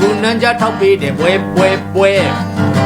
ဘူးနန်းကြထောက်ပေးတဲ့ဘွဲဘွဲဘွဲ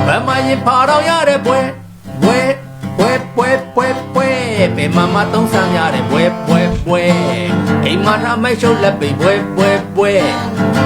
ဗမာရင်ဖာတော့ရတဲ့ဘွဲဘွဲဘွဲဘွဲဘွဲဘွဲဘယ်မှာမသုံးဆမ်းရတဲ့ဘွဲဘွဲဘွဲအိမ်မှာထားမိုက်ရှုပ်လက်ပိတ်ဘွဲဘွဲဘွဲ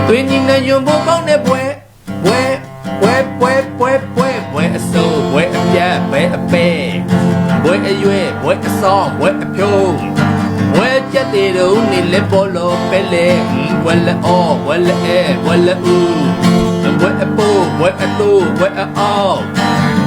တွင်းကြီးနဲ့ယွန်ဖို့ကောင်းတဲ့ဘွဲဘွဲဘွဲဘွဲဘွဲဘွဲဘွဲအစိုးဘွဲအပြတ်ဘွဲအပဲဘွဲအရွယ်ဘွဲအစောဘွဲအဖြိုး ဝဲကြက်တဲ့တုံးနေလက်ပေါ်လို့ပဲလေဝဲလက်အောဝဲလက်အဲဝဲလက်ဦးဝဲအပိုးဝဲအတူဝဲအော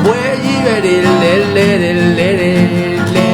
ဝဲကြီးရတဲ့လေလေလေလေလေလေလေ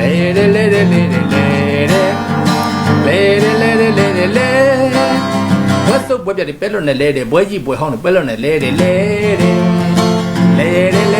လေလေလေလေလေလေလေလေလေလေလေလေဝဲစုပ်ဝဲပြတဲ့ပဲလို့နဲ့လဲတယ်ဘွဲကြီးဘွဲဟောင်းနဲ့ပဲလို့နဲ့လဲတယ်လဲတယ်လဲတယ်လဲတယ်လဲတယ်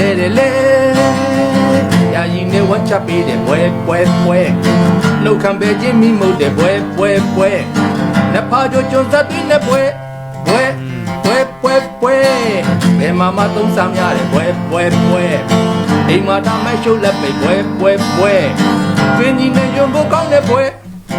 လဲတယ်လဲယာယီနဲ့ဝတ်ချပေးတယ်ပွဲပွဲပွဲနှုတ်ခံပဲချင်းမိမုတ်တယ်ပွဲပွဲပွဲနှစ်ဖာကြိုကြွန်သက်ပြီးနဲ့ပွဲပွဲပွဲပွဲပွဲဘယ်မှာမှသုံးဆောင်ရတယ်ပွဲပွဲပွဲအိမ်မှာတမဲရှုပ်လက်ပဲပွဲပွဲပွဲပင်ကြီးနဲ့ယုံဖို့ကောင်းတဲ့ပွဲ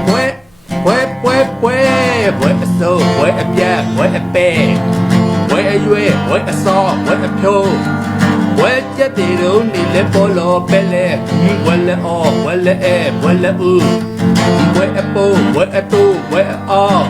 ပွဲပွဲပွဲပွဲပွဲအစိုးပွဲအပြတ်ပွဲအပဲပွဲအရွယ်ပွဲအစောပွဲအဖြိုး ဝဲကြက်တီတို့နေလဲပေါ်လို့ပဲလဲဝဲလဲအောဝဲလဲအဲဝဲလဲဦးဝဲအပိုးဝဲအတူဝဲအော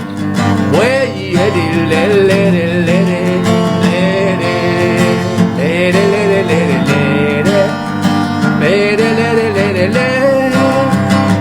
ဝဲရီရဒီလဲလဲလဲလဲလဲလဲလဲလဲလဲလဲလဲလဲလဲလဲလဲလဲလဲ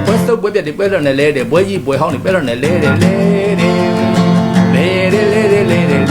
ဝဲစုပ်ဝဲပြတဲ့ပဲလို့နဲ့လဲတယ်ဘွဲကြီးဘွဲဟောင်းနေပဲလို့နဲ့လဲတယ်လဲတယ်လဲတယ်လဲတယ်လဲတယ်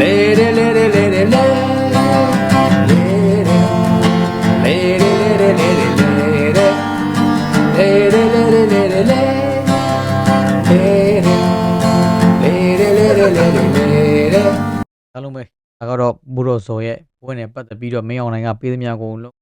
လဲတယ် ကတော့ဘူရောစော်ရဲ့ဘွဲနဲ့ပတ်သက်ပြီးတော့မင်းအောင်နိုင်ကပေးသမျှကိုလုံး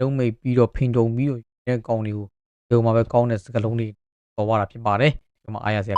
လုံးမိတ်ပြီးတော့ဖိန်တုံပြီးတော့တဲ့ကောင်တွေကိုဒီမှာပဲကောင်းတဲ့စကလုံးတွေပေါ်သွားတာဖြစ်ပါတယ်ဒီမှာအားရစရာ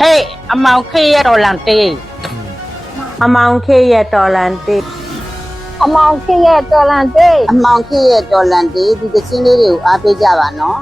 ဟေးအမောင်ခေးရတော်လန်တေးအမောင်ခေးရတော်လန်တေးအမောင်ခေရဲ့တော်လန်တေးအမောင်ခေရဲ့တော်လန်တေးဒီသချင်းလေးတွေကိုအားပေးကြပါနော်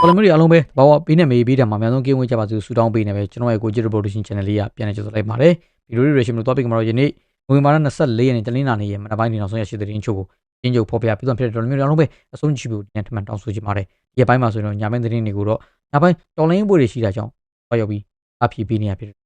ပေါ်လမျိုးတွေအားလုံးပဲဘာဝပေးနေမေးပြီးတယ်မှာအများဆုံးကင်းဝေးကြပါစို့ဆူတောင်းပေးနေပဲကျွန်တော်ရဲ့ကိုကြည့် production channel လေးကပြန်နေကြဆိုလိုက်ပါတယ်ဗီဒီယိုတွေရရှိမလို့တော့ပြီးကမှာတော့ယနေ့နို ဝင်ဘာလ24ရက်နေ့တနင်္လာနေ့ရဲ့မနက်ပိုင်းဒီနောက်ဆုံးရရှိတဲ့သတင်းချုပ်ကိုအင်းချုပ်ဖော်ပြပြီးတော့ဖြစ်တဲ့တော်မျိုးတွေအားလုံးပဲအဆုံးချီဖို့ဒီနေ့ထမှန်တောင်းဆိုချင်ပါတယ်ဒီဘက်ပိုင်းမှာဆိုရင်တော့ညာမင်းသတင်းတွေကိုတော့နောက်ပိုင်းတော်လိုင်းပွဲတွေရှိတာကြောင့်ဟောရောက်ပြီးအဖြေပေးနေရဖြစ်တယ်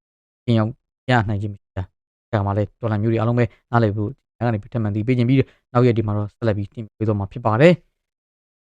အင်းရောက်ရနိုင်ခြင်းမရှိတာဒါမှလည်းတော်လိုင်းမျိုးတွေအားလုံးပဲနားလည်ဖို့အဲကနေထမှန်တည်ပေးခြင်းပြီးနောက်ရက်ဒီမှာတော့ဆက်လက်ပြီးတင်ပေးတော့မှာဖြစ်ပါတယ်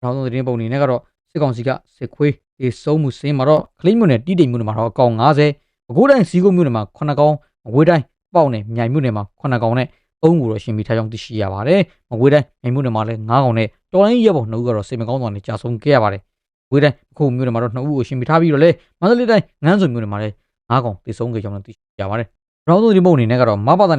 နောက်ဆုံးသတင်းပုံအနေနဲ့ကတော့စစ်ကောင်စီကစစ်ခွေးဒီစုံမှုစင်းမှာတော့ကလိမ့်မြို့နယ်တီးတိမ်မြို့နယ်မှာတော့အကောင်90ပဲခူးတိုင်းစီကုန်းမြို့နယ်မှာ9ကောင်အဝေးတိုင်း ပေါက်နယ်မြိုင်မြို့နယ်မှာ9ကောင်နဲ့3ခုတော့ရှင်ပြီးထားကြောင်းသိရှိရပါတယ်။အဝေးတိုင်းမြိုင်မြို့နယ်မှာလည်း9ကောင်နဲ့တော်လိုင်းရဲဘော်2ဦးကတော့စိတ်မကောင်းစွာနဲ့ကြာဆုံးခဲ့ရပါတယ်။အဝေးတိုင်းအခုမြို့နယ်မှာတော့2ဦးကိုရှင်ပြီးထားပြီးတော့လေမန္တလေးတိုင်းငန်းစုံမြို့နယ်မှာလည်း9ကောင်သိဆုံးခဲ့ကြောင်းလည်းသိရှိရပါတယ်။နောက်ဆုံးဒီမုံအနေနဲ့ကတော့မဘာသာ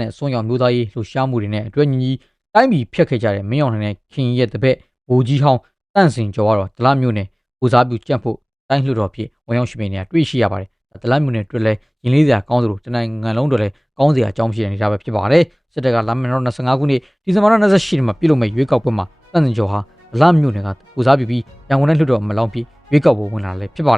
နဲ့အစွန်ရောင်မျိုးသားရေးလှူရှားမှုတွေနဲ့အတွဲညီညီတိုင်းပြည်ဖျက်ခဲ့ကြတဲ့မင်းအောင်လှိုင်နဲ့ခင်ရဲ့တပည့်ဘူကြီးဟောင်းတန့်စင်ကျော်ကတော့ဒလမျိုးနဲ့ပူစားပြုကြံ့ဖို့တိုင်းလှူတော်ဖြစ်ဝင်ရောက်ရှိနေတွေ့ရှိရပါတယ်။ ဒလမျိုးနဲ့တွေ့လဲရင်လေးစရာကောင်းသလိုတနိုင်ငံလုံးတွေလည်းကောင်းစရာအကြောင်းရှိနေတာပဲဖြစ်ပါတယ်။စစ်တပ်ကလာမယ့်တော့25ခုနှစ်ဒီဇင်ဘာလ28ရက်မှာပြုလုပ်မဲ့ရွေးကောက်ပွဲမှာတန့်စင်ကျော်ဟာဒလမျိုးနဲ့ကပူစားပြုပြီးရန်ကုန်တိုင်းလှူတော်မလောင်းပြီးရွေးကောက်ပွဲဝင်လာလည်းဖြစ်ပါ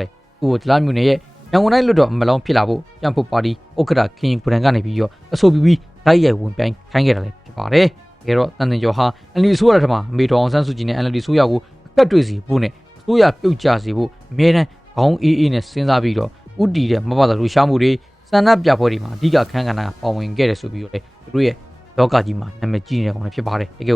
တယ်။သူ့ကိုဒလမျိုးနဲ့ရဲ့ရန်ကုန်တိုင်းလွတ်တော်မလောင်းဖြစ်လာဖို့ကြံ့ဖို့ပါတီဥက္ကဋ္ဌခင်ဂရန်ကနေပြီးတော့အဆိုပြုပြီးတိုက်ရိုက်ဝင်ပြိုင်ခိုင်းခဲ့တာလည်းဖြစ်ပါတယ်။ဒါတော့တန်တင်ကျော်ဟာ NLD ဆိုရတဲ့ထမှာအမေတော်အောင်ဆန်းစုကြည်နဲ့ NLD ဆိုရကိုအကတ်တွေ့စီဖို့နဲ့ဆိုရပြုတ်ကြစီဖို့အမြဲတမ်းခေါင်းအေးအေးနဲ့စဉ်းစားပြီးတော့ ဥတီတဲ့မဘာသာလူရှားမှုတွေစန္ဒပြပွဲတွေမှာအဓိကအခန်းကဏ္ဍကပါဝင်ခဲ့တယ်ဆိုပြီးတော့လေသူတို့ရဲ့လောကကြီးမှာနာမည်ကြီးနေတဲ့ကောင်တွေဖြစ်ပါတယ်တကယ်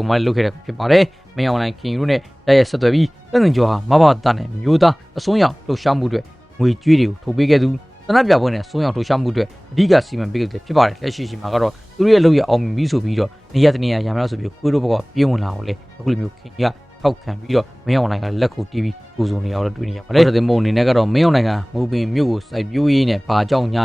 ကိုမလည်းလုပ်ခဲ့တဲ့ကောင်ဖြစ်ပါတယ်မင်းအောင်လိုင်းခင်ယူနဲ့တိုက်ရိုက်ဆက်သွယ်ပြီးတန်တင်ကျော်ဟာမဘာသာနဲ့မျိုးသားအစွန်းရောက်လှုပ်ရှားမှုတွေငွေကျွေးတွေကိုထုတ်ပေးခဲ့သူသနပ်ပြပွဲနဲ့စွန်းရောက်လှုပ်ရှားမှုတွေအဓိကစီမံပေးခဲ့တယ်ဖြစ်ပါတယ်လက်ရှိရှိမှာကတော့သူတို့ရဲ့လုပ်ရအောင်ပြီဆိုပြီးတော့နေရတနေရရမလားဆိုပြီးကိုတို့ဘက်ကပြေးဝင်လာအောင်လေအခုလိုမျိုးခင်က ထောက်ခံပြီးတော့မင်းအောင်နိုင်ကလက်ခုတီးပြီးပူဇော်နေအောင်တွေ့နေရပါတယ်။ဒါတင်မို့အနေနဲ့ကတော့မင်းအောင်နိုင်ကမူပင်မြို့ကိုစိုက်ပျိုးရေးနဲ့ဘာကြောင့်ညာ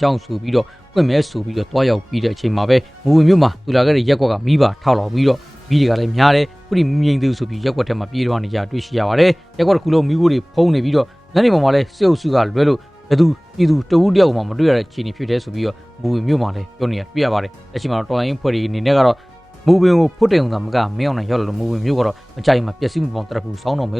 ကြောင့်ဆိုပြီးတော့ဖွင့်မဲဆိုပြီးတော့တွားရောက်ပြီးတဲ့အချိန်မှာပဲမူပင်မြို့မှာသူလာခဲ့တဲ့ရက်ကွက်ကမိဘထောက်လောက်ပြီးတော့မီးတွေကလည်းများတယ်ခုဒီမငိမ့်သေးဘူးဆိုပြီးရက်ကွက်ထဲမှာပြေးတော့နေကြတွေ့ရှိရပါတယ်ရက်ကွက်တစ်ခုလုံးမီးခိုးတွေဖုံးနေပြီးတော့လက်နေပေါ်မှာလည်းစစ်အုပ်စုကလွဲလို့ဘယ်သူပြည်သူတဝူးတယောက်မှမတွေ့ရတဲ့အခြေအနေဖြစ်တယ်ဆိုပြီးတော့မူပင်မြို့မှာလည်းပြောနေရတွေ့ရပါတယ်လက်ရှိမှာတော့တော်လိုင်းဖွဲ့တွေအနေနဲ့ကတော့ မူပင်ကိုဖွတ်တယ်ုံသာမကမင်းအောင်နိုင်ရောက်လာလို့မူပင်မြို့ကတော့မကြိုက်မှပျက်စီးမှုပေါင်းတရဖူစောင်းတော်မဲ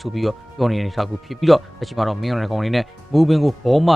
ဆိုပြီးတော့ပြောနေတဲ့အနေအထားကိုဖြစ်ပြီးတော့လက်ရှိမှာတော့မင်းအောင်နိုင်ကောင်အနေနဲ့မူပင်ကိုဘောမ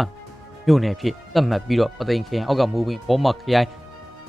မြို့နယ်ဖြစ်သတ်မှတ်ပြီးတော့ပသိမ်ခရိုင်အောက်ကမူပင်ဘောမခရိုင်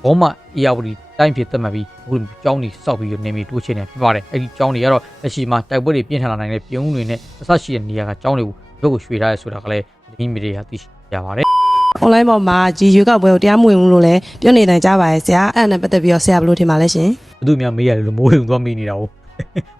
ဘောမအေယာဝတီတိုင်းဖြစ်သတ်မှတ်ပြီးအခုကျောင်းကြီးစောက်ပြီးတော့နေမီတိုးချင်နေဖြစ်ပါတယ်အဲ့ဒီကျောင်းတွေကတော့လက်ရှိမှာတိုက်ပွဲတွေပြင်းထန်လာနိုင်တဲ့ပြုံးတွေနဲ့အဆရှိတဲ့နေရာကကျောင်းတွေကိုဘက်ကိုရွှေ့ထားရဆိုတာကလည်းဒီမီဒီယာသိရှိရပါတယ် online ပေါ်မှာဒီရွေးကောက်ပွဲကိုတရားမဝင်ဘူးလို့လည်းပြောနေနိုင်ကြပါတယ်ဆရာအဲ့ဒါနဲ့ပတ်သက်ပြီးတော့ဆရာဘယ်လိုထင်ပါလဲရှင်ဘယ်သူများမေးရတယ်လို့မိုးရင်သွားမေးနေတာဟုတ်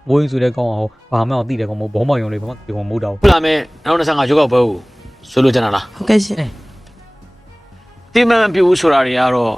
မိုးရင်ဆိုတဲ့ကောင်းအောင်ဘာမှမသိတဲ့ကောင်မို့ဘောမောင်ယုံလေးဘာမှသိကောင်မို့တော့ခုလာမဲ့နောက်25ကျောက်ပွဲကိုဆိုလိုချင်တာလားဟုတ်ကဲ့ရှင်တိမန်မပြူဆိုတာတွေကတော့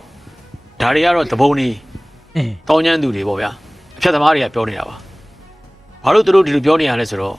ဒါတွေကတော့သဘုံနေအင်းတောင်းကျမ်းသူတွေပေါ့ဗျာအဖြတ်သမားတွေကပြောနေတာပါဘာလို့သူတို့ဒီလိုပြောနေရလဲဆိုတော့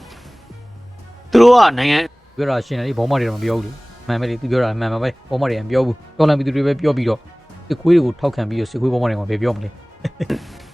သူတို့ကနိုင်ငံပြောတာရှင်လေဘောမောင်တွေတော့မပြောဘူးလေ မှန်ပဲလေသူပြောတာမှန်ပါပဲဘောမောင်တွေမပြောဘူးတော်လန်ပြည်သူတွေပဲပြောပြီးတော့စစ်ခွေးတွေကိုထောက်ခံပြီးတော့စစ်ခွေးဘောမောင်တွေကပဲပြောမလဲ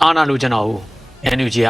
အာဏာလိုချင်တာဟုတ် NUG က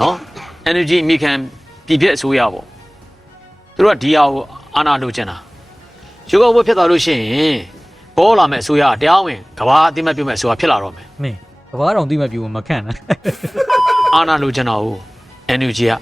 နော် NUG အမိခံပြည်ပြည့်အစိုးရပေါ့သူတို့ကဒီဟာကိုအာဏာလိုချင်တာရုပ်ကဘွက်ဖြစ်သွားလို့ရှိရင်ပေါ်လာမဲ့အစိုးရကတရားဝင်ကဘာအသိမဲ့ပြုမဲ့အစိုးရဖြစ်လာတော့မယ်မင်းကဘာတော်သိမပြူမခန့်နော်အာဏာလိုချင်တာဟုတ် NUG က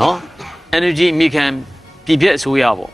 နော် NUG အမိခံပြည်ပြည့်အစိုးရပေါ့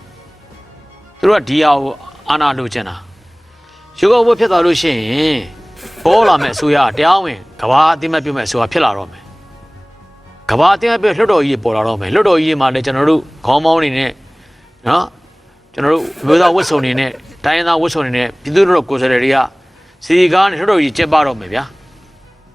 သူတို့ကဒီဟာကိုအာဏာလိုချင်တာရုပ်ကဘွက်ဖြစ်သွားလို့ရှိရင်ပေါ်လာမဲ့အစိုးရကတရားဝင်ကဘာအသိမဲ့ပြုမဲ့အစိုးရဖြစ်လာတော့မယ်ကဘာအတင်းအပြည့်လွှတ်တော်ကြီးတွေပေါ်လာတော့မယ်လွှတ်တော်ကြီးတွေမှာလည်းကျွန်တော်တို့ခေါင်းမောင်းနေနဲ့နော်ကျွန်တော်တို့မျိုးသားဝတ်စုံနေနဲ့တိုင်းရင်းသားဝတ်စုံနေနဲ့ပြည်သူတို့ကိုယ်စားလှယ်တွေကစီကားနဲ့လွှတ်တော်ကြီးကျင်းပတော့မယ်ဗျာ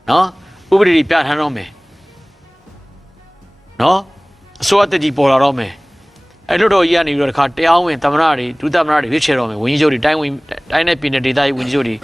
နော်ဥပဒေတွေပြဋ္ဌာန်းတော့မယ်နော်အစိုးရတက်ကြီးပေါ်လာတော့မယ် အဲ့လွှတ်တော်ကြီးကနေပြီးတော့တခါတရားဝင်သမ္မတတွေဒုသမ္မတတွေရွေးချယ်တော့မယ်ဝန်ကြီးချုပ်တွေတိုင်းဝင်တိုင်းနဲ့ပြည်နယ်ဒေသကြီးဝန်ကြီးချုပ်တွေ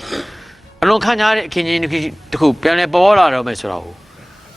အလွန်ခံရတဲ့အခင်းချင်းတစ်ခုပြန်လဲပေါ်လာတော့မယ်ဆိုတော့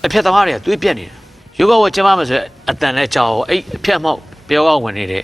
အဖြတ်သမားတွေကတွေးပြက်နေတာယောဂဝတ်ကျမမယ်ဆိုရင်အတန်လဲကြောက်အဲ့အဖြတ်မောက်ပြောကဝင်နေတဲ့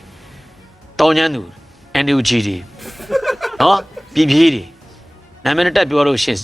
တောင်းချမ်းသူ NUG တွေနော်ပြည်ပြေးတွေနာမည်နဲ့တက်ပြောလို့ရှရင်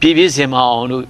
ပြည်ပြေးစင်မအောင်တို့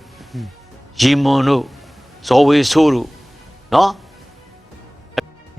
ရီမွန်တို့ဇော်ဝေဆိုးတို့နော်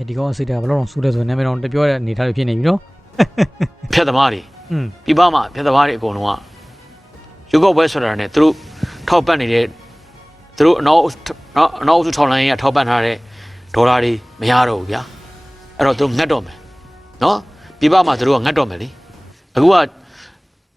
ဒီကောင်စိတ်ဓာတ်ဘယ်တော့ဆူတယ်ဆိုရင်နာမည်တော်တပြောတဲ့အနေထားတွေဖြစ်နေပြီနော်အဖြတ်သမားတွေอืมပြပမှာအဖြတ်သမားတွေအကုန်လုံးကယောဂဝတ်ဆိုတာနဲ့သူတို့ထောက်ပံ့နေတဲ့သူတို့အနောက်နော်အနောက်စုထောက်လိုင်းရထောက်ပံ့ထားတဲ့ဒေါ်လာတွေမရတော့ဘူးဗျာအဲ့တော့သူတို့ငတ်တော့မယ်နော်ပြပမှာသူတို့ကငတ်တော့မယ်လေအခုက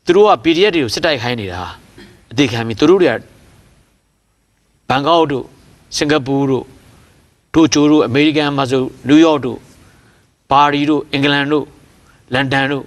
သူတို့က PDF တွေကိုစစ်တိုက်ခိုင်းနေတာအသေးခံပြီးသူတို့တွေကဘန်ကောက်တို့စင်ကာပူတို့ တိုကျိုတို့အမေရိကန်မှာဆိုနယူးယောက်တို့ပါရီတို့အင်္ဂလန်တို့လန်ဒန်တို့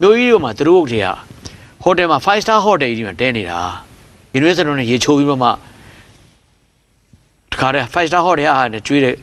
မြို့ကြီးတို့မှာသူတို့တွေကဟိုတယ်မှာ5 star hotel ကြီးမှာတဲနေတာ University နဲ့ရေချိုးပြီးတော့မှတခါတည်း5 star hotel အားနဲ့ကျွေးတဲ့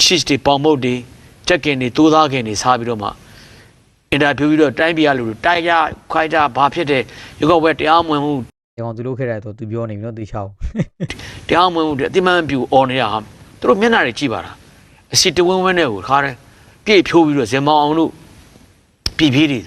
cheese တွေပေါင်မုတ်တွေချက်ကင်တွေတိုးသားကင်တွေစားပြီးတော့မှအင်တာဗျူးပြီးတော့တိုင်းပြည်ကလူတွေတိုက်ကြခွိုက်ကြဘာဖြစ်တဲ့ရုပ်ကဝဲတရားမဝင်မှုဒီကောင်သူတို့ခဲ့တဲ့တော့သူပြောနေပြီနော်တေချာအောင်တရားမဝင်မှုတွေအတိမန်ပြူអော်နေတာဟာသူ တို့မျက်နှာတွေကြည့်ပါလားအစီတဝင်းဝင်းနဲ့ကိုခါတယ်ပြည့်ဖြိုးပြီးတော့ဇင်မောင်အောင်တို့ပြည်ပြေးတွေ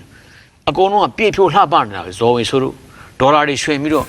အကုန်လုံးကပြည့်ဖြိုးလှပနေတာပဲဇော်ဝင်ဆိုတို့ဒေါ်လာတွေရွှင်ပြီးတော့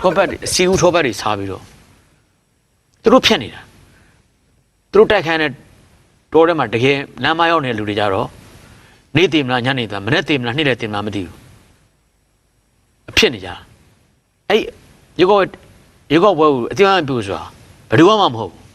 ထောပတ်တွေအစီဦးထောပတ်တွေစားပြီးတော့သူတို့ဖြတ်နေတာသူတို့တိုက်ခိုင်းတဲ့တော်ထဲမှာတကယ်လမ်းမရောက်နေတဲ့လူတွေကြတော့နေ့တည်မလားညနေတည်မလားမနေ့တည်မလားနေ့လည်းတည်မလားမသိဘူးအဖြစ်နေကြတာအဲ့ရုပ်ကရေကောက်ပွဲကိုအတိအမှန်ပြူဆိုတာဘယ်သူမှမဟုတ်ဘူး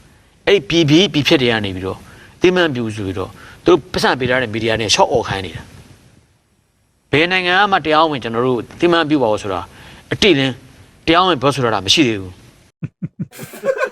အဲ့ဒီပြည်ပြည်ပြည်ဖြစ်တွေကနေပြီးတော့အတိအမှန်ပြူဆိုပြီးတော့သူတို့ပတ်စံပေးထားတဲ့မီဒီယာနဲ့ရှော့អော်ခိုင်းနေတာဘယ်နိုင်ငံကမှတရားဝင်ကျွန်တော်တို့အတိအမှန်ပြူပါလို့ဆိုတာအတိလင်းတရားဝင်ပြောဆိုတာမရှိသေးဘူး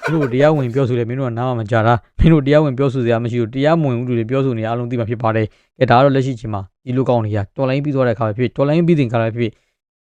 မင်းတို့တရားဝင်ပြောဆိုတယ်မင်းတို့ကနားမကြတာမင်းတို့တရားဝင်ပြောဆိုစရာမရှိဘူးတရားမဝင်ဘူးလို့ပြောဆိုနေအားလုံးသိမှာဖြစ်ပါတယ်ကဲဒါကတော့လက်ရှိချိန်မှာဒီလိုကောင်းတွေကတော်လိုင်းပြီးသွားတဲ့ခါပဲဖြစ်တော်လိုင်းပြီးတဲ့ခါပဲဖြစ်ဘယ်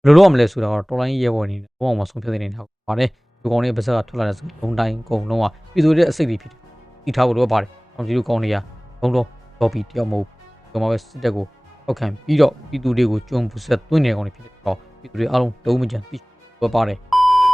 လိုလုပ်ရမလဲဆိုတာကတော့တော်လိုင်းရဲဘော်အနေနဲ့ဘုံအောင်မဆုံးဖြတ်တဲ့နေထားပါတယ် ဒီကောင်တွေပါစကထွက်လာတဲ့ဆိုလုံးတိုင်းအကုန်လုံးကပြည်သူတွေအစိတ်တွေဖြစ်တယ်တီထားဖို့လိုပါတယ်အောင်ဒီလိုကောင်းတွေကဘုံတော့တော့ပြီးတယောက်မဟုတ်ဒီမှာပဲစစ်တပ်ကိုထောက်ခံပြီးတော့ပြည်သူတွေကိုကြုံပူဆက်သွင်းနေကောင်တွေဖြစ်တယ်တော့ပြည်သူတွေအားလုံးတုံးမကြံသိတော့ပါတယ်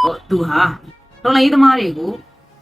ဟိုသူဟာတော်လိုင်းသမားတွေကို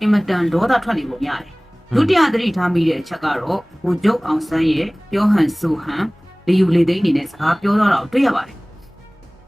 အင်မတန်ဒေါသထွက်နေပုံရတယ်ဒုတိယသတိထားမိတဲ့အချက်ကတော့ဘိုလ်ချုပ်အောင်ဆန်းရဲ့ပြောဟန်ဆိုဟန်လေယူလေသိန်းအနေနဲ့စကားပြောတော့တာကိုတွေ့ရပါတယ်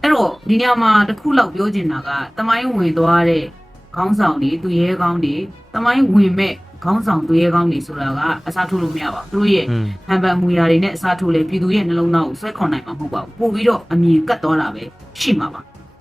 အဲ့တော့ဒီနေရာမှာတစ်ခုလောက်ပြောချင်တာကတမိုင်းဝင်သွားတဲ့ ခေါင်းဆောင်တွေသူရဲကောင်းတွေတမိုင်းဝင်မဲ့ခေါင်းဆောင်သူရဲကောင်းတွေဆိုတာကအစားထိုးလို့မရပါဘူးသူတို့ရဲ့อืมဟန်ပန်မူရာတွေနဲ့အစားထိုးလဲပြည်သူရဲ့နှလုံးသားကိုဆွဲခေါ်နိုင်မှာမဟုတ်ပါဘူးပို့ပြီးတော့အမြင်ကတ်သွားတာပဲရှိမှာပါ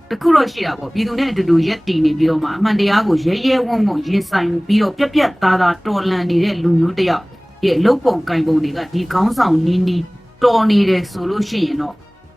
တခုတော့ရှိတာပေါ့ပြည်သူနဲ့အတူတူရက်တည်နေပြီးတော့မှအမှန်တရားကိုရဲရဲဝံ့ဝံ့ရင်ဆိုင်ပြီးတော့ပြက်ပြက်သားသားတော်လန်နေတဲ့လူမျိုးတစ်ယောက်ရဲ့လုတ်ပုံကင်ပုံတွေကဒီခေါင်းဆောင်နင်းနီးတော်နေတယ်ဆိုလို့ရှိရင်တော့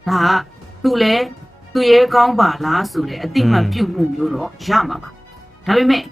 ဒါကသူလဲသူရဲကောင်းပါလားဆိုတဲ့အတိတ်မှပြုတ်မှုမျိုးတော့ရမှာပါ ဒါပေမဲ့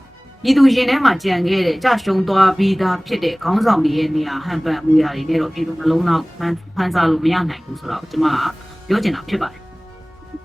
ပြည်သူရင်ထဲမှာကြံခဲ့တဲ့ကြရှုံသွားပြီးသားဖြစ်တဲ့ခေါင်းဆောင်တွေရဲ့နေရာဟန်ပန်မှုရာတွေနဲ့တော့ပြည်သူနှလုံးသားကိုဖန်ဖန်စားလို့မရနိုင်ဘူးဆိုတော့ကျွန်မကပြောချင်တာဖြစ်ပါတယ်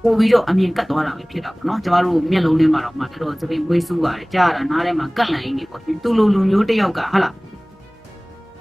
ပို့ပြီးတော့အမြင်ကတ်သွားတာပဲဖြစ်တာပေါ့နော်ကျမတို့မျက်လုံးထဲမှာတော့မှတော်တော်သပင်မွေးဆူပါတယ်ကြားရတာနားထဲမှာကတ်လန်ရင်းနေပေါ့သူလိုလူမျိုးတစ်ယောက်ကဟာလား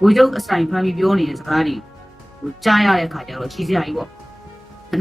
ဝေကျုပ်အဆိုင်ဖန်ပြီးပြောနေတဲ့စကားတွေဟိုကြားရတဲ့အခါကျတော့ချီးစရာကြီးပေါ့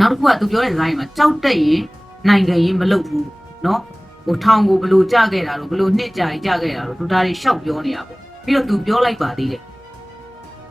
နောက်တစ်ခုကသူပြောတဲ့စကားတွေမှာကြောက်တက်ရင်နိုင်ငံရေးမလုပ်ဘူးနော် ဟိုထောင်ကိုဘလို့ကြခဲ့တာလို့ဘလို့နှစ်ကြာကြီးကြခဲ့တာလို့ဒူတာတွေရှောက်ပြောနေတာပေါ့ပြီးတော့သူပြောလိုက်ပါသေးတယ်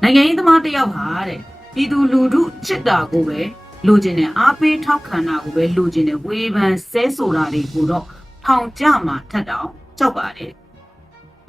နိုင်ငံရေးသမားတစ်ယောက်ဟာတဲ့ပြည်သူလူထုချစ်တာကိုပဲလိုချင်တယ်အားပေးထောက်ခံတာကိုပဲလိုချင်တယ်ဝေဖန်ဆဲဆိုတာတွေကိုတော့ထောင်ကြမှာထက်တောင်ကြောက်ပါတယ်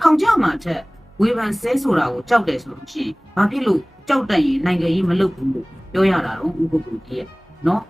ထောင်ကြမှာထက်ဝေဖန်ဆဲဆိုတာကိုကြောက်တယ်ဆိုလို့ရှိရင်ဘာဖြစ်လို့ကြောက်တတ်ရင်နိုင်ငံရေးမလုပ်ဘူးလို့ပြောရတာတော့ဥပဒေကြီးရဲ့နော်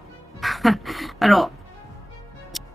အဲ့တော့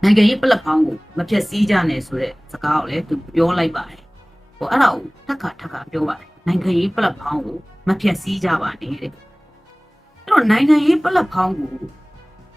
နိုင်ငံရေးပလက်ဖောင်းကိုမဖြက်စီးကြနဲ့ဆိုတဲ့စကားကိုလည်းသူပြောလိုက်ပါတယ်။ဟိုအဲ့ဒါကိုထက်ခါထက်ခါပြောပါတယ်။နိုင်ငံရေးပလက်ဖောင်းကိုမဖြက်စီးကြပါနဲ့တဲ့။အဲ့တော့နိုင်ငံရေးပလက်ဖောင်းကို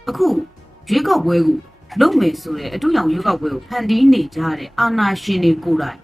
အခုရွေးကောက်ပွဲကိုလုပ်မယ်ဆိုတဲ့အတူရောင်ရွေးကောက်ပွဲကိုဖန်တီးနေကြတဲ့အာဏာရှင်တွေကိုယ်တိုင်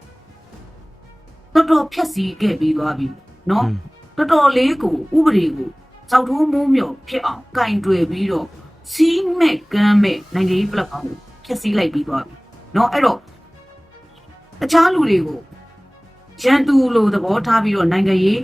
တော်တော်ဖြက်စီးခဲ့ပြီးသွားပြီနော်။တော်တော်လေးကိုဥပဒေကိုစောက်ထိုးမိုးမြော်ဖြစ်အောင်ကင်တွယ်ပြီးတော့စီးမဲ့ကမ်းမဲ့နိုင်ငံရေးပလက်ဖောင်းကို ဖျက်ဆီးလိုက်ပြီးသွားပြီเนาะအဲ့တော့တခြားလူတွေကိုရန်သူလိုသဘောထားပြီးတော့နိုင်ငံရေး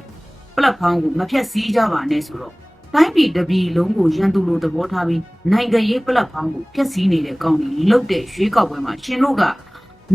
ပလက်ဖောင်းကိုမဖျက်ဆီးကြပါနဲ့ဆိုတော့တိုင်းပြည်တစ်ပြည်လုံးကိုရန်သူလိုသဘောထားပြီးနိုင်ငံရေးပလက်ဖောင်းကိုဖျက်ဆီးနေတဲ့ကောင်းကြီးလုတ်တဲ့ရွေးကောက်ပွဲမှာရှင်တို့က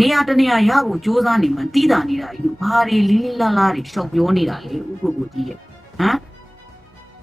နေရာတနေရာရဖို့စ조사နေမှတီးတာနေတာကြီးလို့ဘာတွေလီလီလာလာတွေရှောက်ပြောနေတာလေဥပ္ပကိုကြီးရဲ့ ဟမ်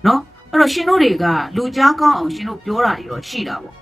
နော်အဲ့တော့ရှင်တို့တွေကလူကြားကောင်းအောင်ရှင်တို့ပြောတာတွေတော့ရှိတာပေါ့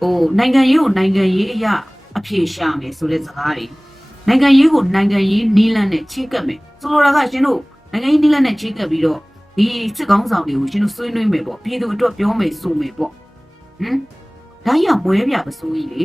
ဟိုနိုင်ငံရေးကိုနိုင်ငံရေးအရာအဖြေရှာမယ်ဆိုတဲ့စကားတွေနိုင်ငံရေးကိုနိုင်ငံရေးနီးလန်းနဲ့ချိကပ်မယ်ဆိုလိုတာကရှင်တို့နိုင်ငံရေးနီးလန်းနဲ့ချိကပ်ပြီးတော့ဒီစစ်ကောင်းဆောင်တွေကိုရှင်တို့ဆွေးနွေးမယ်ပေါ့ပြည်သူအတွက်ပြောမယ်ဆိုမယ်ပေါ့ဟမ်ဒါကြီးကမွဲပြပစိုးကြီးလေ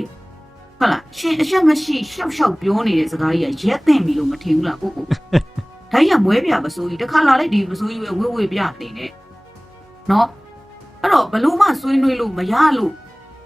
ဟုတ်လားရှင်အချက်မရှိရှောက်ရှောက်ပြောနေတဲ့စကားကြီးကရက်တင်ပြီလို့မထင်ဘူးလားကိုကိုဒါကြီးကမွဲပြပစိုးကြီးတစ်ခါလာလိုက်ဒီပစိုးကြီးပဲဝေဝေပြနေနဲ့နော်အဲ့တော့ဘလို့မှဆွေးနွေးလို့မရလို့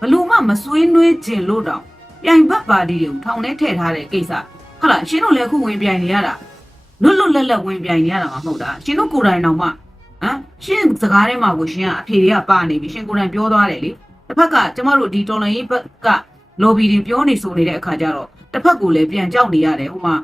ဘလို့မှမဆွေးနွေးခြင်းလို့တောင်ပြိုင်ဘက်ပါတီတွေကိုထောင်ထဲထည့်ထားတဲ့ကိစ္စဟုတ်လားရှင်တို့လည်းအခုဝင်ပြိုင်နေရတာလွတ်လွတ်လပ်လပ်ဝင်ပြိုင်နေရတာမှမဟုတ်တာရှင်တို့ကိုယ်တိုင်တောင်မှဟမ်ရှင်စကားထဲမှာကိုရှင်ကအဖေတွေကပါနေပြီရှင်ကိုယ်တိုင်ပြောသွားတယ်လေတစ်ဖက်ကကျမတို့ဒီတော်လိုင်းရေးဘက်က lobby တွေပြောနေဆိုနေတဲ့အခါကျတော့တစ်ဖက်ကိုလည်းပြန်ကြောက်နေရတယ်ဟိုမှာ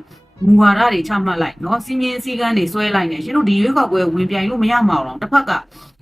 မူဝါဒတွေချမှတ်လိုက်နော်စီမင်းစည်းကမ်းတွေဆွဲလိုက်နေရှင်တို့ဒီရွေးကောက်ပွဲဝင်ပြိုင်လို့မရမအောင်တော့တစ်ဖက်က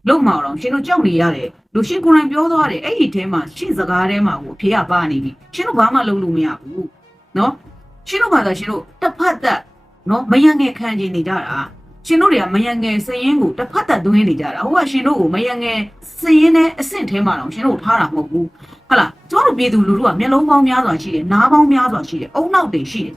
လုံမအောင်ရှင်တို့ကြောက်နေရတယ်လူရှင်ကိုယ်တိုင်ပြောသွားတယ်အဲ့ဒီထဲမှာရှင့်စကားထဲမှာကိုအဖေကပါနေပြီရှင်တို့ဘာမှလုပ်လို့မရဘူးနော်ရှင်တို့ဘာသာရှင်တို့တစ်ဖက်သက်နော်မယံငယ်ခံကျင်နေကြတာရှင်တို့တွေကမယံငယ်စရင်ကိုတစ်ဖက်သက်သွင်းနေကြတာဟိုကရှင်တို့ကိုမယံငယ်စရင်နဲ့အဆင့်ထဲမှာတော့ရှင်တို့ထားတာမဟုတ်ဘူးဟုတ်လားကျတို့ပြည်သူလူထုကမျက်လုံးပေါင်းများစွာရှိတယ်နားပေါင်းများစွာရှိတယ်အုံနောက်တွေရှိတယ်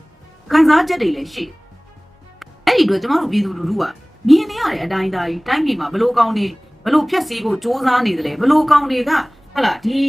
ခံစားချက်တွေလည်းရှိတယ်။အဲ့ဒီအတွက်ကျမတို့ပြည်သူလူထုကမြင်နေရတဲ့အတိုင်းအသားကြီးတိုင်းပြည်မှာဘလို့ကောင်းနေဘလို့ဖြက်စီးဖို့စ조사နေတယ်လေဘလို့ကောင်းတွေကဟလာဒီ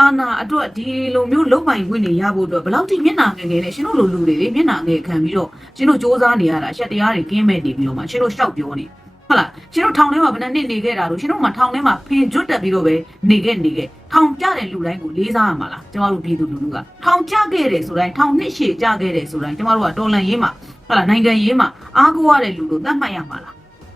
အာနာအတွက်ဒီလိုမျိုးလုံပိုင်ခွင့်တွေရဖို့အတွက်ဘယ်လောက်ထိမျက်နှာငယ်ငယ်နဲ့ရှင်တို့လိုလူတွေလေမျက်နှာငယ်ခံပြီးတော့ရှင်တို့စ조사နေရတာအချက်တရားတွေကင်းမဲ့နေပြီးတော့မှရှင်တို့ရှောက်ပြောနေ ဟုတ်လားရှင်တို့ထောင်ထဲမှာဘယ်နှစ်နှစ်နေခဲ့တာလို့ရှင်တို့မှထောင်ထဲမှာဖင်ကျွတ်တက်ပြီးတော့ပဲနေခဲ့နေခဲ့ထောင်ကြတဲ့လူတိုင်းကိုလေးစားရမှာလားကျမတို့ပြည်သူလူထုကထောင်ကြခဲ့တယ်ဆိုတိုင်းထောင်နှစ်ရှည်ကြခဲ့တယ်ဆိုတိုင်းကျမတို့ကတော်လန်ရေးမှာဟုတ်လားနိုင်ငံရေးမှာအားကိုးရတဲ့လူလို့သတ်မှတ်ရမှာလား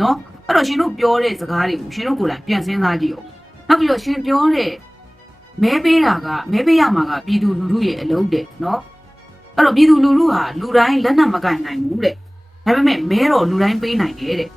နော်အဲ့တော့ရှင်တို့ပြောတဲ့စကားတွေကိုရှင်တို့ကိုယ်တိုင်ပြန်စဉ်းစားကြည့်အောင်နောက်ပြီးတော့ရှင်ပြောတဲ့မဲပေးတာကမဲပေးရမှာကပြည်သူလူထုရဲ့အလုံးတဲ့နော်အဲ့တော့ပြည်သူလူထုဟာလူတိုင်းလက်နက်မကင်နိုင်ဘူးတဲ့ဒါပေမဲ့မဲတော့လူတိုင်းပေးနိုင်တယ်တဲ့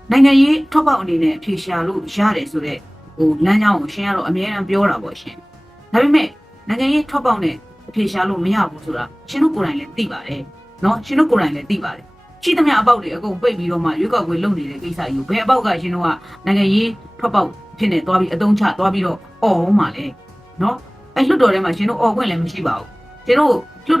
နိုင်ငံရေးထွက်ပေါက်အနေနဲ့ဖြေရှာလို့ရတယ်ဆိုတော့ဟိုလမ်းကြောင်းကိုရှင်ကတော့အများအံပြောတာပေါ့ရှင်။ဒါပေမဲ့နိုင်ငံရေးထွက်ပေါက်နဲ့ဖြေရှာလို့မရဘူးဆိုတာရှင်တို့ကိုယ်တိုင်လည်းသိပါတယ်။နော်ရှင်တို့ကိုယ်တိုင်လည်းသိပါတယ်။ရှိသမျှအပေါက်တွေအကုန်ပိတ်ပြီးတော့မှရွေးကောက်ပွဲလုပ်နေတဲ့ကိစ္စကြီးကိုဘယ်အပေါက်ကရှင်တို့ကနိုင်ငံရေးထွက်ပေါက်ဖြစ်နေသွားပြီးအတုံးချသွားပြီးတော့អော်အောင်မှလဲ။နော်အဲ့လွတ်တော်ထဲမှာရှင်တို့អော်ခွင့်လည်းမရှိပါဘူး။ရှင်တို့လွတ်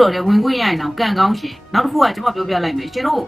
တော်ထဲဝင်ခွင့်ရရင်တော့ကံကောင်းရှင်။နောက်တစ်ခုကကျွန်မပြောပြလိုက်မယ်။ရှင်တို့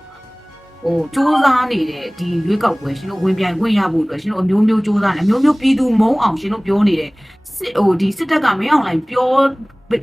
ဟိုစူးစမ်းနေတဲ့ဒီရွေးကောက်ပွဲရှင်တို့ဝင်ပြိုင်ခွင့်ရဖို့အတွက်ရှင်တို့အမျိုးမျိုးစူးစမ်းတယ်အမျိုးမျိုးပြည်သူမုန်းအောင်ရှင်တို့ပြောနေတဲ့စစ်ဟိုဒီစစ်တပ်ကမင်းအောင်လိုင်းပြော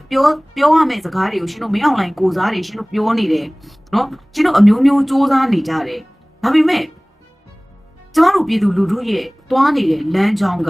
ပြောပြောရမယ့်စကားတွေကိုရှင်တို့မင်းအောင်လိုင်းကိုစားတွေရှင်တို့ပြောနေတယ်နော်ရှင်တို့အမျိုးမျိုးစူးစမ်းနေကြတယ်ဒါပေမဲ့ကျမတို့ပြည်သူလူထုရဲ့တွားနေတဲ့လမ်းကြောင်းက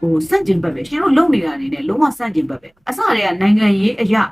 ဟိုစန့်ကျင်ဘက်ပဲရှင်တို့လုံနေတာနေနဲ့လုံးဝစန့်ကျင်ဘက်ပဲအစတည်းကနိုင်ငံရေးအရာ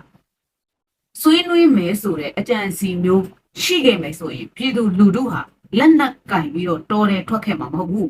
ဆွေးနွေးမယ်ဆိုတဲ့အကြံစီမျိုး ရှိခဲ့မယ်ဆိုရင်ပြည်သူလူထုဟာလက်နက်ကင်ပြီးတော့တော်တယ်ထွက်ခဲ့မှာမဟုတ်ဘူး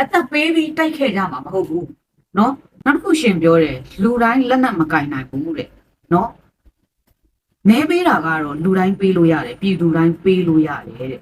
အသက်ပေးပြီးတိုက်ခဲ့ကြမှာမဟုတ်ဘူးเนาะနောက်တစ်ခုရှင်ပြောတယ်လူတိုင်းလက်နက်မကင်နိုင်ဘူးတဲ့เนาะမဲပေးတာကတော့လူတိုင်းပေးလို့ရတယ်ပြည်သူတိုင်းပေးလို့ရတယ်တဲ့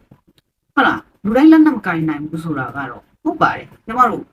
ဟုတ်လားလူတိုင်းလက်နက်မကင်နိုင်ဘူးဆိုတာကတော့ဟုတ်ပါတယ်ကျမတို့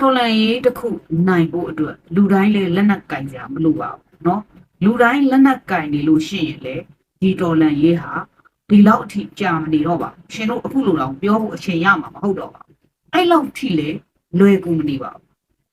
တော်လန်ရေးတစ်ခုနိုင်ဖို့အတွက်လူတိုင်းလည်းလက်နက်ကင်ကြမလို့ပါဘူးเนาะလူတိုင်းလက်နက်ကင်နေလို့ရှိရင်လေ ဒီတော်လန်ရေးဟာဒီလောက်အထိကြာမနေတော့ပါဘူးရှင်တို့အခုလိုတော့ပြောဖို့အချိန်ရမှာမဟုတ်တော့ပါဘူးအဲ့လောက်ထိလေလွယ်ကူမနေပါဘူး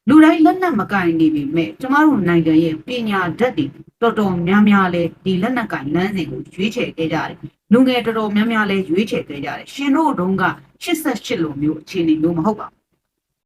လူတိုင်းလက်နက်မကင်နေပြီမဲ့ကျမတို့နိုင်ငံရဲ့ပညာဓာတ်တွေတော်တော်များများလဲဒီလက်နက်ကင်လမ်းစဉ်ကိုရွေးချယ်ခဲ့ကြတယ်လူငယ်တော်တော်များများလဲရွေးချယ်ခဲ့ကြတယ်ရှင်တို့တုန်းက88လိုမျိုးအခြေအနေမျိုးမဟုတ်ပါဘူး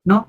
เนาะ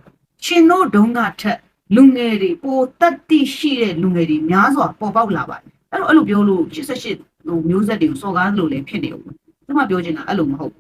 ရှင်တို့တုန်းကထက်လူငယ်တွေပိုတက်တိရှိတဲ့လူငယ်တွေများစွာပေါ်ပေါက်လာပါတယ်အဲ့တော့အဲ့လိုပြောလို့88 ဟိုမျိုးဆက်တွေကိုစော်ကားသလိုလည်းဖြစ်နေဦးကျွန်မပြောချင်တာအဲ့လိုမဟုတ်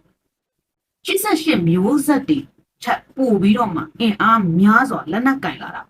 88မျိုးဆက်တွေချက်ပို့ပြီးတော့မှအင်အားများစွာလက်နက်ကင်လာတာ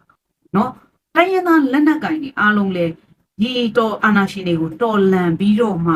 နော်တိုင်းရင်းသားလက်နက်ကင်တွေအားလုံးလည်းဒီတော်အာနာရှင်တွေကိုတော်လန်ပြီးတော့မှ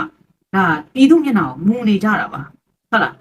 ဒါပြည်သူမျက်နှာကိုမူနေကြတာပါဟုတ်လား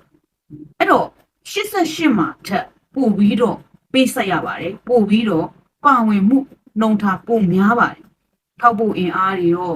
အဲ့တော့88မှာထက်ပို့ပြီးတော့ပေးဆက်ရပါတယ်ပို့ပြီးတော့ပါဝင်မှုနှုံထားပို့များပါတယ်ထောက်ပို့အင်အားတွေရော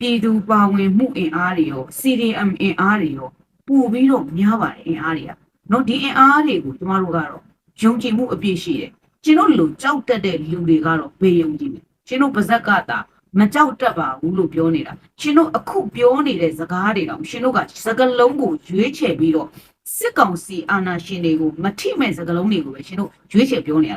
ပြည်သူပါဝင်မှုအင်အားတွေရော CDM အင်အားတွေရောပို့ပြီးတော့များပါတယ်အင်အားတွေကနော်ဒီအင်အားတွေကိုကျမတို့ကတော့ယုံကြည်မှုအပြည့်ရှိတယ်ကျွန်တော်လူကြောက်တတ်တဲ့လူတွေကတော့ဘေးယုံကြည်တယ်ကျွန်တော်ပါဇက်ကတာမကြောက်တတ်ပါဘူးလို့ပြောနေတာရှင်တို့အခုပြောနေတဲ့စကားတွေတော့ရှင်တို့ကစကလုံးကိုရွေးချယ်ပြီးတော့စစ်ကောင်စီအာဏာရှင်တွေကိုမထိမဲ့စကလုံးတွေကိုပဲရှင်တို့ရွေးချယ်ပြောနေရ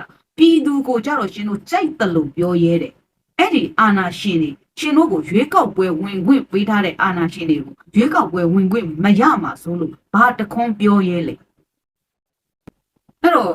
တာပြည်သူကိုကြတော့ရှင်တို့ကြိုက်တယ်လို့ပြောရဲတယ် အဲ့ဒီအာဏာရှင်တွေရှင်တို့ကိုရွေးကောက်ပွဲဝင်ခွင့်ပေးထားတဲ့အာဏာရှင်တွေကိုရွေးကောက်ပွဲဝင်ခွင့်မရမှာဆိုလို့ဘာတခွန်းပြောရဲလေအဲ့တော့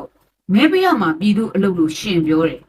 မဲပေးရမှာပြည်သူအလုပ်လို့ရှင်ပြောတယ်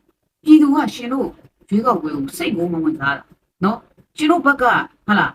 ပြည်သူကရှင်တို့ရွေးကောက်ပွဲကိုစိတ်ကိုမဝင်စားတာနော်ရှင်တို့ဘက်ကဟာလာ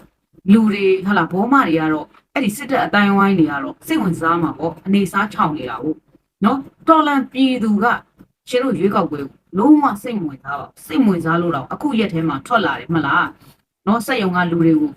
လူတွေဟာလာဘောမတွေကတော့အဲ့ဒီစစ်တပ်အတိုင်းဝိုင်းတွေကတော့စိတ်ဝင်စားမှာပေါ့အနေစားချောင်နေတာဟုတ်နော်တော်လန်ပြည်သူကရှင်တို့ရွေးကောက်ပွဲကို လုံးဝစိတ်မဝင်စားပါဘူးစိတ်မဝင်စားလို့တော့အခုရက်ထဲမှာထွက်လာတယ်မလားနော်စက်ယုံကလူတွေကို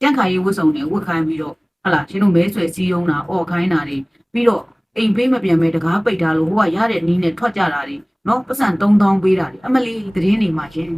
ကြန့်ခိုင်ရေးဝတ်စုံတွေဝတ်ခိုင်းပြီးတော့ဟာလာရှင်တို့မဲဆွယ်စည်းရုံးတာအော်ခိုင်းတာတွေပြီးတော့အိမ်ပေးမပြန်မဲတကားပိတ်ထားလို့ဟိုကရတဲ့နီးနဲ့ထွက်ကြတာတွေနော်ပတ်စံ3000ပေးတာတွေအမလီသတင်းတွေမှာရှင်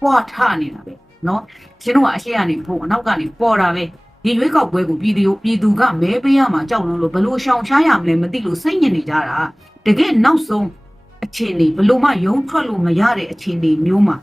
ပွားထနေတာပဲနော်ရှင်တို့ကအရှိကနေဖို့အနောက်ကနေပေါ်တာပဲဒီရွေးကောက်ပွဲကိုပြည်သူပြည်သူကမဲပေးရမှာကြောက်လို့လို့ဘလို့ရှောင်ရှားရမလဲမသိလို့စိတ်ညစ်နေကြတာတကယ်နောက်ဆုံး အခြေအနေဘလို့မှယုံထွက်လို့မရတဲ့အခြေအနေမျိုးမှာ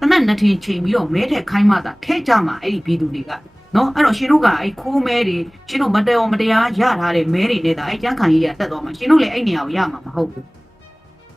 တနက်နှစ်ထင်ချိန်ပြီးတော့မဲထက်ခိုင်းမှသာထဲကြမှာအဲ့ဒီပြည်သူတွေကနော်အဲ့တော့ရှင်တို့ကအဲ့ခိုးမဲတွေရှင်တို့မတော်မတရားရထားတဲ့မဲတွေနဲ့ဒါအဲ့ကျန်းခံရေးရတက်သွားမှာရှင်တို့လည်းအဲ့နေရာကိုရမှာမဟုတ်ဘူး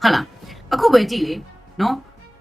ဟုတ်လားအခုပဲကြည့်လေနော်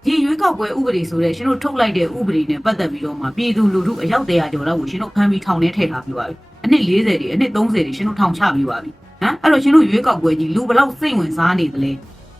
ဒီရွေးကောက်ပွဲဥပဒေဆိုတဲ့ရှင်တို့ထုတ်လိုက်တဲ့ဥပဒေနဲ့ပတ်သက်ပြီးတော့မှပြည်သူလူထုအယောက်တရာကျော်လောက်ကိုရှင်တို့ဖမ်းပြီးထောင်ထဲထည့်ထားပြီးပါပြီအနှစ်40တွေအနှစ်30တွေရှင်တို့ထောင်ချပြီးပါပြီဟမ်အဲ့တော့ရှင်တို့ရွေးကောက်ပွဲကြီးလူဘလောက်စိတ်ဝင်စားနေသလဲ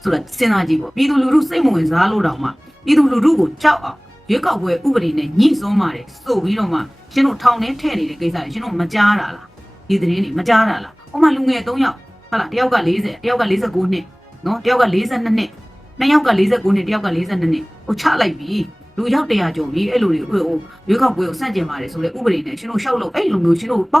ဆိုတာစဉ်းစားကြည့်ပေါ့ပြည်သူလူထုစိတ်မဝင်စားလို့တောင်မှပြည်သူလူထုကိုကြောက်အောင်ရွေးကောက်ပွဲဥပဒေနဲ့ညှိစွန်းပါတယ်စို့ပြီးတော့မှရှင်တို့ထောင်ထဲထည့်နေတဲ့ကိစ္စတွေရှင်တို့မကြားတာလားဒီသတင်းတွေမကြားတာလားဟိုမှာလူငယ်3ယောက်ဟုတ်လားတယောက်က40တယောက်က49နှစ်နော်တယောက်က42နှစ်နှစ်ယောက်က49နှစ်တယောက်က42နှစ်ဟိုချလိုက်ပြီလူရောက်တရာကြုံပြီအဲ့လိုတွေဟိုရွေးကောက်ပွဲကိုစန့်ကျင်ပါတယ်ဆိုတဲ့ဥပဒေနဲ့ရှင်တို့ရှောက်လို့အဲ့လိုမျိုးရှင်တို့ပေါ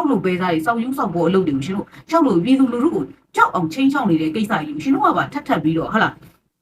က်လို့ပဲစားတွေစောက်ယူစောက်ပေါ်အလုပ်တွေကိုရှင်တို့ရှောက်လို့ပြည်သူလူထုကို ကြောက်အောင်ချင်းချောင်းနေတဲ့ကိစ္စကြီးကိုရှင်တို့ကပါထပ်ထပ်ပြီးတော့ဟာလား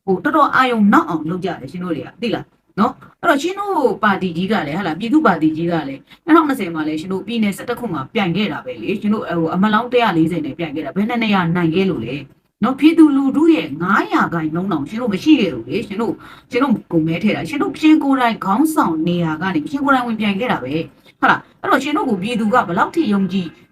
ဟိုတော်တော်အာယုံနောက်အောင်လုပ်ကြတယ်ရှင်တို့တွေကသိလားနော်အဲ့တော့ရှင်တို့ပါတီကြီးကလည်းဟာလားပြည်သူပါတီကြီးကလည်း2020မှာလည်းရှင်တို့ပြည်နယ်17ခုမှာပြိုင်ခဲ့တာပဲလေရှင်တို့ဟိုအမလောင်း140နဲ့ပြိုင်ခဲ့တာဘယ်နှစ်နေရာနိုင်ခဲ့လို့လဲနော်ပြည်သူလူထုရဲ့900ခိုင်နှုန်းတောင်ရှင်တို့မရှိခဲ့ဘူးလေရှင်တို့ရှင်တို့ကိုမဲထဲတာရှင်တို့ပြင်ကိုယ်တိုင်ခေါင်းဆောင်နေရာကနေပြင်ကိုယ်တိုင်ဝင်ပြိုင်ခဲ့တာပဲဟုတ်လားအဲ့တော့ရှင်တို့ကိုပြည်သူကဘယ်လောက်ထိယုံကြည်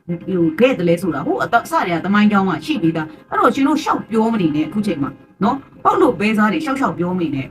ဟိုခဲ့တယ်လဲဆိုတာဟိုအတစတွေကတမိုင်းကြောင်းကရှိပြီးသားအဲ့တော့ရှင်တို့ရှောက်ပြောမနေနဲ့အခုချိန်မှာနော်ပေါက်လို့ပဲစားတွေရှောက်ရှောက်ပြောမနေနဲ့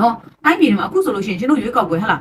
နော်တိုင်းပြည်မှာအခုဆိုလို့ရှိရင်ရှင်တို့ရွေးကောက်ပွဲဟဟလား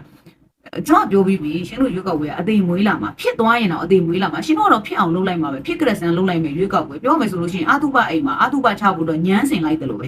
ကျွန်တော်ပြောပြီးပြီရှင်တို့ရွေးကောက်ပွဲကအသေးမွေးလာမှာဖြစ်သွားရင်တော့အသေးမွေးလာမှာရှင်တို့ကတော့ဖြစ်အောင်လုပ်လိုက်မှာပဲဖြစ်ကြတဲ့ဆန်လုပ်လိုက်မယ်ရွေးကောက်ပွဲပြောမယ်ဆိုလို့ရှိရင်အာတုပအိမ်မှာအာတုပချဖို့တော့ညမ်းစင်လိုက်တယ်လို့ပဲ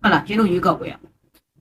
ဟုတ်လားရှင်တို့ရွေးကောက်ပွဲက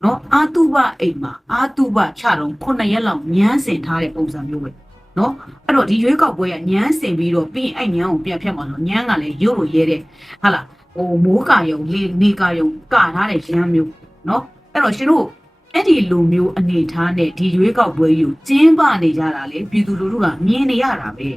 နော်အာတုပအိမ်မှာအာတုပချတော့9ရက်လောက်ညမ်းစင်ထားတဲ့ပုံစံမျိုးပဲ နော်အဲ့တော့ဒီရွေးကောက်ပွဲကညမ်းစင်ပြီးတော့ပြီးရင်အဲ့ညမ်းကိုပြန်ဖြတ်မှာဆိုညမ်းကလည်းရုပ်လို့ရဲတယ်ဟုတ်လားဟိုမိုးကာယုံလေနေကာယုံကာထားတဲ့ရမ်းမျိုးနော်အဲ့တော့ရှင်တို့အဲ့ဒီလူမျိုးအနေထားနဲ့ဒီရွေးကောက်ပွဲကြီးကိုကျင်းပနေကြတာလေပြည်သူလူထုကမြင်နေရတာပဲ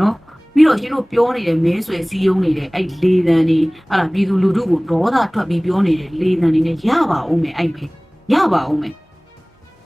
နော်ပြီးတော့ရှင်တို့ပြောနေတဲ့မဲဆွယ်စည်းရုံးနေတဲ့အဲ့လေတံတွေဟာလားပြည်သူလူထုကိုဒေါသထွက်ပြီးပြောနေတဲ့လေတံတွေနဲ့ရပါအောင်မယ်အဲ့ပဲရပါအောင်မယ်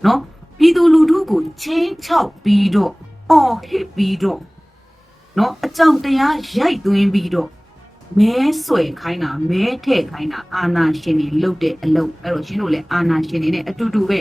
နော်ပြည်သူလူထုကိုချင်းချောက်ပြီးတော့ အော်ဟစ်ပြီးတော့နော်အကြောင်းတရားရိုက်သွင်းပြီးတော့မဲဆွယ်ခိုင်းတာမဲထည့်ခိုင်းတာအာနာရှင်တွေလုတ်တဲ့အလုပ်အဲ့တော့ရှင်တို့လည်းအာနာရှင်တွေနဲ့အတူတူပဲ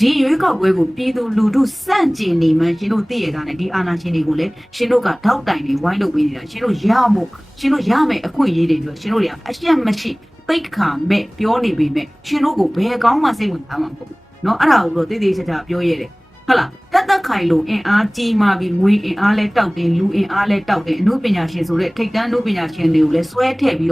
ဒီရွေးကောက်ပွဲကိုပြည်သူလူထုစန့်ကျင်နေမှရှင်တို့သိရတာနဲ့ဒီအာနာရှင်တွေကိုလည်းရှင်တို့ကထောက်တိုင်တွေဝိုင်းလုပ်ပေးနေတာရှင်တို့ရမို့ရှင်တို့ရမယ်အခွင့်အရေးတွေပြောရှင်တို့တွေကအရှက်မရှိသိတ်ခါမဲ့ပြောနေပေမဲ့ရှင်တို့ကိုဘယ်ကောင်းမှစိတ်ဝင်စားမှာမဟုတ်ဘူးเนาะအဲ့ဒါကိုတော့တိတိကျကျပြောရတယ်ဟုတ်လား တက်တက်ခိုင်လို့အင်အားကြီးမှပြီးငွေအင်အားလဲတောက်တယ်လူအင်အားလဲတောက်တယ်အမှုပညာရှင်ဆိုတဲ့ထိတ်တန်းအမှုပညာရှင်တွေကိုလည်းဆွဲထည့်ပြီး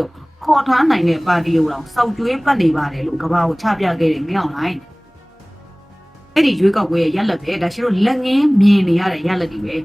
တော့ခေါ်ထားနိုင်တဲ့ပါတီကိုတော့စောက်ကျွေးပတ်နေပါတယ်လို့ကဘာကိုချပြခဲ့တယ်မင်းအောင်လိုင်းအဲ့ဒီရွေးကောက်ပွဲရဲ့ရက်လက်ပဲဒါရှိလို့လက်ငင်းမြင်နေရတဲ့ရက်လက်တွေပဲ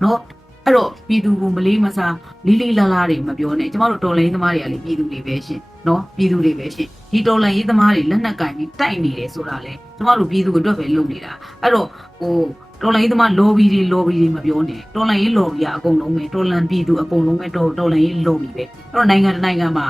เนาะအဲ့တော့ပြည်သူကိုမလေးမစားလီလီလာလာတွေမပြောနဲ့ကျမတို့တော်လိုင်းသမားတွေကလေပြည်သူတွေပဲရှင်เนาะပြည်သူတွေပဲရှင် ဒီတော်လိုင်းရေးသမားတွေလက်နက်ကင်ပြီးတိုက်နေတယ်ဆိုတာလေကျမတို့ပြည်သူအတွက်ပဲလုပ်နေတာအဲ့တော့ဟိုတော်လိုင်းရေးသမား lobby တွေ lobby တွေမပြောနဲ့တော်လိုင်းရေး lobby ကအကုန်လုံးပဲတော်လန်ပြည်သူအကုန်လုံးပဲတော်တော်လိုင်းရေး lobby ပဲအဲ့တော့နိုင်ငံတစ်နိုင်ငံမှာ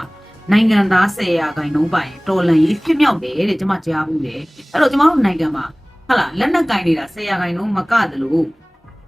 နိုင်ငံသား10ရာခိုင်နှုန်းပိုင်တော်လန်ရေးဖြစ်မြောက်တယ်တဲ့ကျမကြားဘူးလေအဲ့တော့ကျမတို့နိုင်ငံမှာဟုတ်လားလက်နက်ကင်နေတာ10ရာခိုင်နှုန်းမကတယ်လို့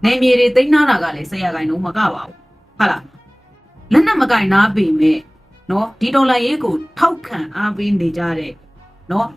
နေမြေတွေတိန်းနာတာကလည်း10ရာခိုင်နှုန်းမကပါဘူးဟုတ်လားလက်နက်မကင်နာပေမဲ့ နော်ဒီဒေါ်လာရေးကိုထောက်ခံအားပေးနေကြတဲ့နော်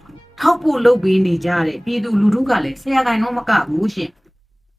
ထောက်ဖို့လုပ်ပေးနေကြတဲ့ပြည်သူလူထုကလည်းဆရာခိုင်တော့မကဘူးရှင်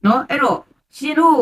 နော်အဲ့တော့ရှင်တို့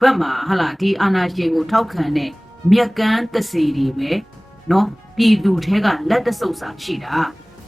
ဘက်မှာဟာလာဒီအာနာရှင်ကိုထောက်ခံတဲ့မြက်ကန်းတစီတွေပဲနော်ပြည်သူထဲကလက်တဆုပ်စာရှိတာ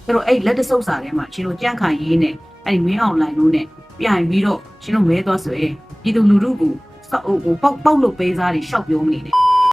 အဲ့တော့အဲ့လက်တဆုပ်စာထဲမှာရှင်တို့ကြန့်ခိုင်ရေးနဲ့အဲ့ဒီမင်းအောင်လိုင်းတို့နဲ့ပြိုင်ပြီးတော့ရှင်တို့မဲသွားဆိုရင်ပြည်သူလူထုကိုစောက်အုပ်ကိုပေါက်ပေါက်လို့ပေးစားတွေရှောက်ပြောမနေနဲ့